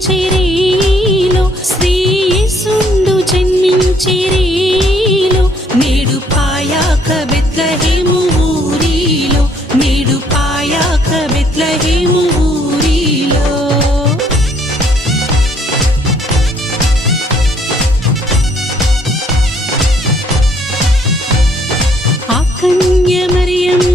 ചിരി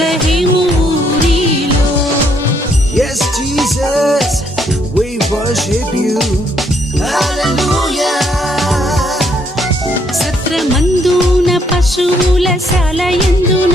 బెత్లహేము ఊరిలో Yes, Jesus, we worship you. Hallelujah. సత్రమందున పశువుల శాలయందున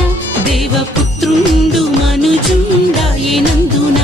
దేవపుత్రుండు మనుజుండాయినందున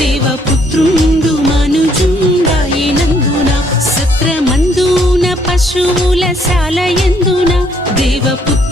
దేవపుత్రుండు మనుజుండాయినందున సత్రమందున పశువుల శాలయందున దేవపుత్రుండు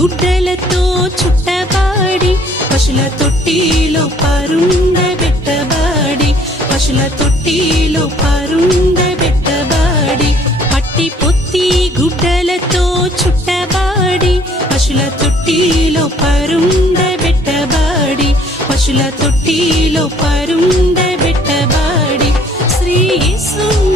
గుడ్డలతో చుట్టబాడి పశుల తొట్టిలో పరుండ పెట్టబాడి పశుల తొట్టిలో పరుండ పెట్టబాడి పట్టి పొత్తి గుడ్డలతో చుట్టబాడి పశుల తొట్టిలో పరుండ పెట్టబాడి పశుల తొట్టిలో పరుండ